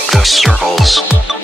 Click the circles.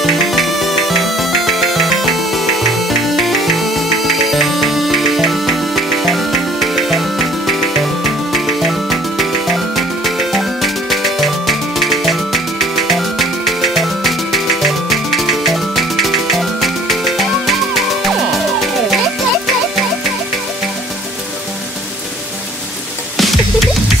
Música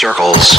circles.